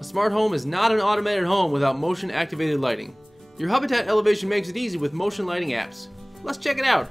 A smart home is not an automated home without motion activated lighting. Your Hubitat Elevation makes it easy with motion lighting apps. Let's check it out.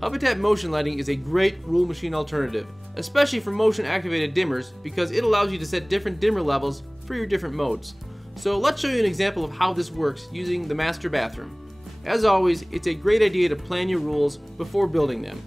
Hubitat Motion Lighting is a great rule machine alternative, especially for motion activated dimmers because it allows you to set different dimmer levels for your different modes. So let's show you an example of how this works using the master bathroom. As always, it's a great idea to plan your rules before building them.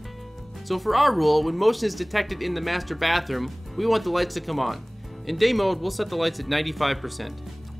So for our rule, when motion is detected in the master bathroom, we want the lights to come on. In day mode, we'll set the lights at 95%.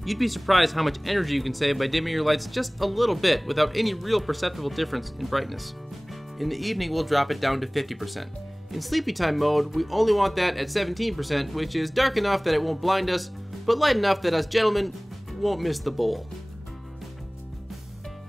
You'd be surprised how much energy you can save by dimming your lights just a little bit without any real perceptible difference in brightness. In the evening, we'll drop it down to 50%. In sleepy time mode, we only want that at 17%, which is dark enough that it won't blind us, but light enough that us gentlemen won't miss the bowl.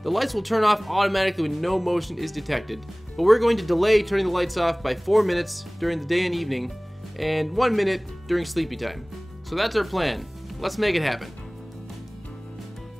The lights will turn off automatically when no motion is detected, but we're going to delay turning the lights off by 4 minutes during the day and evening, and 1 minute during sleepy time. So that's our plan. Let's make it happen.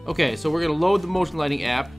Okay, so we're going to load the motion lighting app.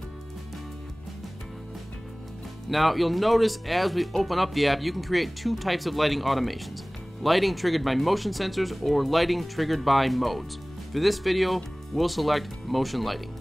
Now, you'll notice as we open up the app, you can create two types of lighting automations. Lighting triggered by motion sensors or lighting triggered by modes. For this video, we'll select motion lighting.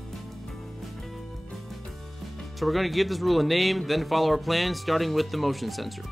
So we're going to give this rule a name, then follow our plan, starting with the motion sensor.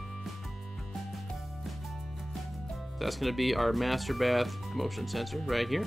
That's going to be our master bath motion sensor right here.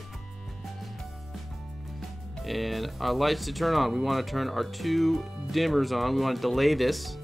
And our lights to turn on, we want to turn our two dimmers on. We want to delay this,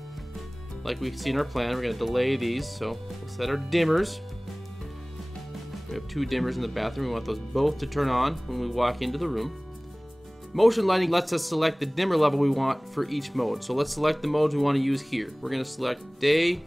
like we see in our plan. We're going to delay these, so we'll set our dimmers. We have two dimmers in the bathroom. We want those both to turn on when we walk into the room. Motion lighting lets us select the dimmer level we want for each mode. So let's select the modes we want to use here. We're going to select day,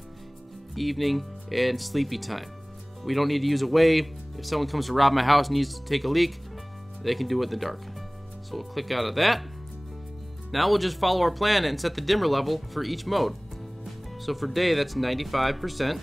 evening, and sleepy time. We don't need to use a wave. If someone comes to rob my house and needs to take a leak, they can do it in the dark. So we'll click out of that. Now we'll just follow our plan and set the dimmer level for each mode. So for day, that's 95%.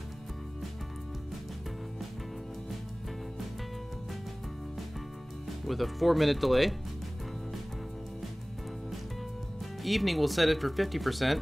With a four minute delay. Evening, we'll set it for 50%.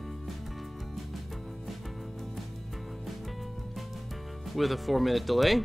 With a four minute delay.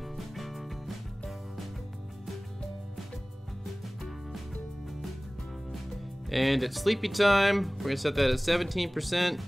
And at sleepy time, we're gonna set that at 17%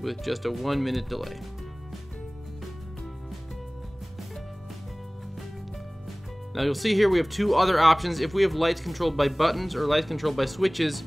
with just a one minute delay. Now you'll see here we have two other options. If we have lights controlled by buttons or lights controlled by switches,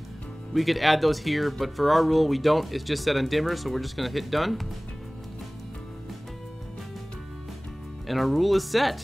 we could add those here, but for our rule we don't. It's just set on dimmer, so we're just gonna hit done. And our rule is set.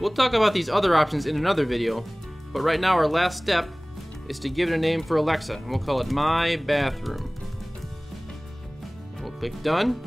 We'll talk about these other options in another video, but right now our last step is to give it a name for Alexa, and we'll call it My Bathroom. We'll click Done,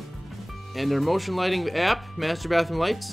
and our motion lighting app, Master Bathroom Lights,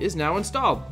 is now installed.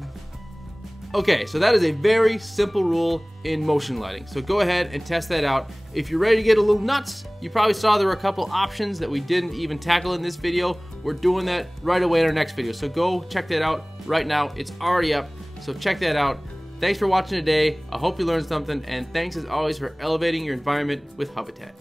Okay, so that is a very simple rule in motion lighting. So go ahead and test that out. If you're ready to get a little nuts, you probably saw there were a couple options that we didn't even tackle in this video. We're doing that right away in our next video. So go check that out right now. It's already up, so check that out. Thanks for watching today. I hope you learned something, and thanks as always for elevating your environment with Hubitat.